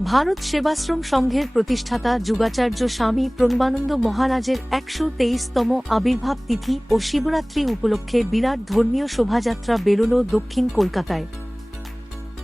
ভারত সেবাশ্রম সংঘের প্রতিষ্ঠাতা যুগাচার্য স্বামী প্রণবানন্দ মহারাজের একশো তেইশতম আবির্ভাব তিথি ও শিবরাত্রি উপলক্ষে বিরাট ধর্মীয় শোভাযাত্রা বেরোল দক্ষিণ কলকাতায়।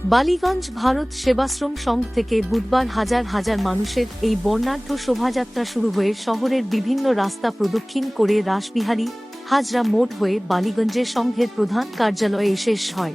বালিগঞ্জ ভারত সেবাশ্রম সংঘ থেকে বুধবার হাজার হাজার মানুষের এই বর্ণাঢ্য শোভাযাত্রা শুরু হয়ে শহরের বিভিন্ন রাস্তা প্রদক্ষিণ করে রাসবিহারী হাজরা মোড় হয়ে বালিগঞ্জের সংঘের প্রধান কার্যালয়ে শেষ হয়।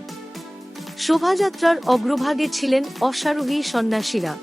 শোভাযাত্রার অগ্রভাগে ছিলেন অশ্বারোহী সন্ন্যাসীরা।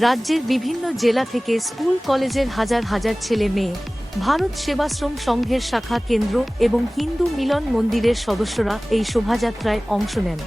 রাজ্যের বিভিন্ন জেলা থেকে স্কুল, কলেজের হাজার হাজার ছেলে মেয়ে, ভারত সেবাশ্রম সংঘের শাখা কেন্দ্র এবং হিন্দু মিলন মন্দিরের সদস্যরা এই শোভাযাত্রায় অংশ নেন।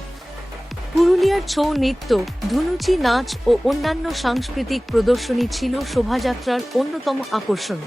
পুরুলিয়ার ছৌ নৃত্য, ধুনুচি নাচ ও অন্যান্য সাংস্কৃতিক প্রদর্শনী ছিল শোভাযাত্রার অন্যতম আকর্ষণ।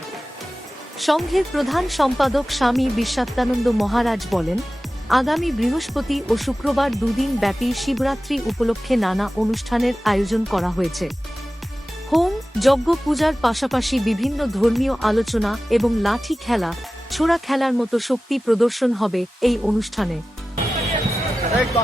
সংঘের প্রধান সম্পাদক স্বামী বিশ্বাত্মানন্দ মহারাজ বলেন আগামী বৃহস্পতি ও শুক্রবার দুদিন ব্যাপী শিবরাত্রি উপলক্ষে নানা অনুষ্ঠানের আয়োজন করা হয়েছে। হোম যজ্ঞ পূজার পাশাপাশি বিভিন্ন ধর্মীয় আলোচনা এবং লাঠি খেলা, ছোড়া খেলার মতো শক্তি প্রদর্শন হবে এই অনুষ্ঠানে।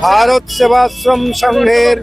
ভারত সেবাশ্রম সংঘের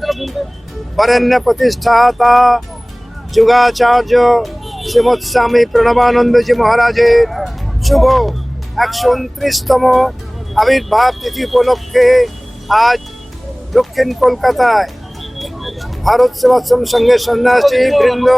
বরেণ্য প্রতিষ্ঠাতা যুগাচার্য শ্রীমৎ স্বামী প্রণবানন্দজি মহারাজের শুভ একশো উনত্রিশতম আবির্ভাব তিথি উপলক্ষে আজ দক্ষিণ কলকাতায় ভারত সেবাশ্রম সংঘের সন্ন্যাসী বৃন্দ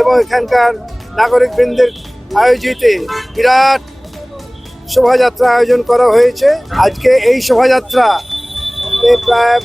এবং এখানকার নাগরিক বৃন্দের আয়োজিত বিরাট শোভাযাত্রা আয়োজন করা হয়েছে। আজকে এই শোভাযাত্রা প্রায়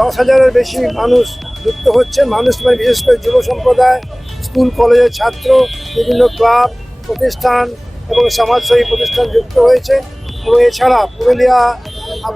দশ হাজারের বেশি মানুষ যুক্ত হচ্ছে মানুষ মানে বিশেষ করে যুব সম্প্রদায়, স্কুল, কলেজের ছাত্র, বিভিন্ন ক্লাব, প্রতিষ্ঠান এবং সমাজসেবী প্রতিষ্ঠান যুক্ত হয়েছে। এবং এছাড়া পুরুলিয়া,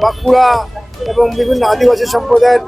বাঁকুড়া এবং বিভিন্ন আদিবাসী সম্প্রদায়ের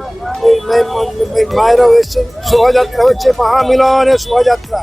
মায়েরাও এসেছেন। শোভাযাত্রা হচ্ছে মহামিলনের শোভাযাত্রা।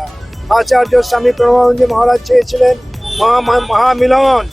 আচার্য স্বামী প্রণবানন্দ মহারাজ চেয়েছিলেন, মহা মহামিলন,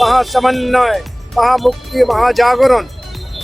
মহাসমন্বয়, মহামুক্তি, মহাজাগরণ।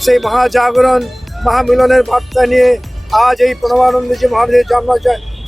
সেই মহাজাগরণ, মহামিলনের বার্তা নিয়ে আজ এই প্রণবানন্দজি মহারাজের জন্ম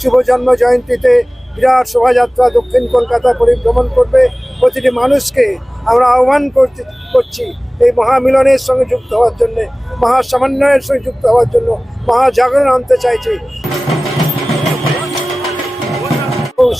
শুভ জন্ম জয়ন্তীতে বিরাট শোভাযাত্রা দক্ষিণ কলকাতা পরিভ্রমণ করবে প্রতিটি মানুষকে। আমরা আহ্বান করতে করছি এই মহামিলনের সঙ্গে যুক্ত হওয়ার জন্য, মহাসমন্বয়ের সঙ্গে যুক্ত হওয়ার জন্য মহাজাগরণ আনতে চাইছি।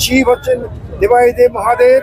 শিব হচ্ছেন দেবাইদেব মহাদেব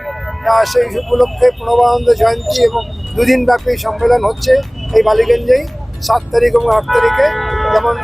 সেই উপলক্ষে প্রণবানন্দ জয়ন্তী এবং দুদিন ব্যাপী সম্মেলন হচ্ছে এই বালিগঞ্জেই, সাত তারিখ এবং আট তারিখে। যেমন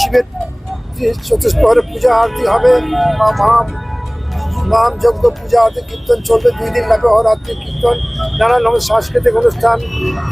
শিবের চতুষ্পহরে পূজা, আরতি হবে, বা মহা নাম যজ্ঞ পূজা আরতি কীর্তন চলবে। দুই দিন লাগবে অরাত্রি কীর্তন। নানান রকম সাংস্কৃতিক অনুষ্ঠান,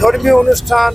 ধর্মীয় অনুষ্ঠান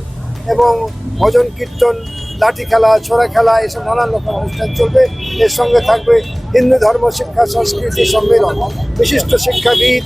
এবং ভজন কীর্তন, লাঠি খেলা, ছোড়া খেলা, এসব নানান রকম অনুষ্ঠান চলবে। এর সঙ্গে থাকবে হিন্দু ধর্ম, শিক্ষা, সংস্কৃতি, সম্মেলন। বিশিষ্ট শিক্ষাবিদ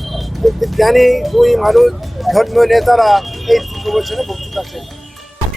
জ্ঞানী দুই মানুষ, ধর্মীয় নেতারা এই প্রবচনে বক্তৃতা